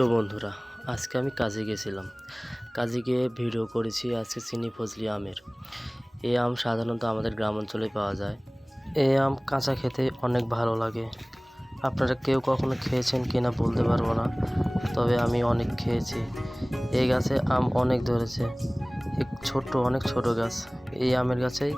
তো বন্ধুরা, আজকে আমি কাজে গেছিলাম। কাজে গিয়ে ভিডিও করেছি আজকে চিনি ফজলি আমের। এই আম সাধারণত আমাদের গ্রাম অঞ্চলে পাওয়া যায়। এই আম কাঁচা খেতে অনেক ভালো লাগে। আপনারা কেউ কখনো খেয়েছেন কিনা বলতে পারব না, তবে আমি অনেক খেয়েছি। এই গাছে আম অনেক ধরেছে। এক ছোট্ট, অনেক ছোট গাছ। এই আমের গাছেই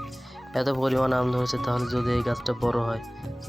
এত পরিমাণ আম ধরেছে, তাহলে যদি এই গাছটা বড় হয়,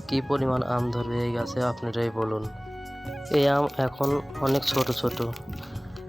কী পরিমাণ আম ধরবে এই গাছে, আপনারাই বলুন। এই আম এখন অনেক ছোট ছোট।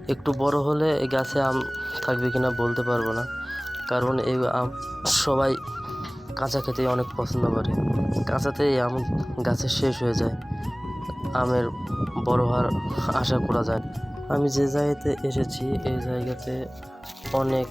একটু বড় হলে এই গাছে আম থাকবে কিনা বলতে পারব না। কারণ এই আম সবাই কাঁচা খেতে অনেক পছন্দ করে। কাঁচাতে এই আম গাছে শেষ হয়ে যায়। আমের বড় হওয়ার আশা করা যায়। আমি যে জায়গাতে এসেছি, এই জায়গাতে অনেক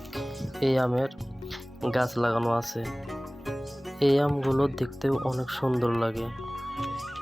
এই আমের গাছ লাগানো আছে। এই আমগুলো দেখতেও অনেক সুন্দর লাগে।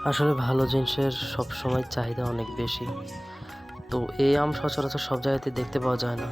আসলে ভালো জিনিসের সবসময় চাহিদা অনেক বেশি। তো এই আম সচরাচর সব জায়গাতে দেখতে পাওয়া যায় না।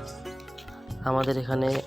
আমাদের এখানে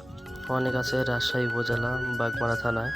অনেক আছে রাজশাহী উপজেলা বাগমারা থানায়।